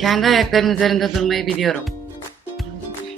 Kendi ayaklarının üzerinde durmayı biliyorum.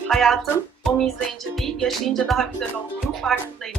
Hayatım onu izleyince değil, yaşayınca daha güzel olduğunun farkındayım.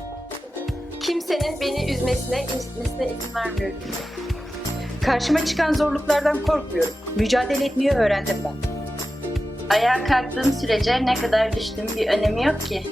Kimsenin beni üzmesine, incitmesine izin vermiyorum. Karşıma çıkan zorluklardan korkmuyorum. Mücadele etmeyi öğrendim ben. Ayağa kalktığım sürece ne kadar düştüğüm bir önemi yok ki.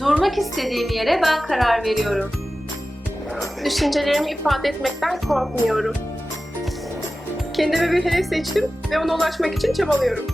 Durmak istediğim yere ben karar veriyorum. Düşüncelerimi ifade etmekten korkmuyorum. Kendime bir hedef seçtim ve ona ulaşmak için çabalıyorum.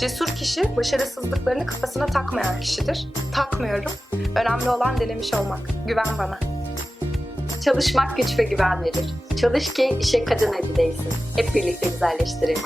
Cesur kişi başarısızlıklarını kafasına takmayan kişidir. Takmıyorum. Önemli olan denemiş olmak. Güven bana. Çalışmak güç ve güven verir. Çalış ki işe kadın eti değilsin. Hep birlikte güzelleştirelim.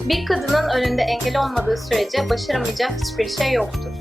Bir kadının önünde engel olmadığı sürece başaramayacağı hiçbir şey yoktur.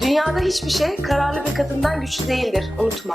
Dünyada hiçbir şey kararlı bir kadından güçlü değildir. Unutma.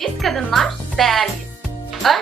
Biz kadınlar değerliyiz.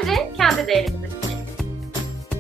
Önce kendi değerimizi bilelim.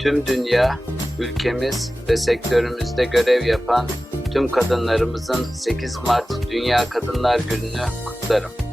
Tüm dünya, ülkemiz ve sektörümüzde görev yapan tüm kadınlarımızın 8 Mart Dünya Kadınlar Günü'nü kutlarım.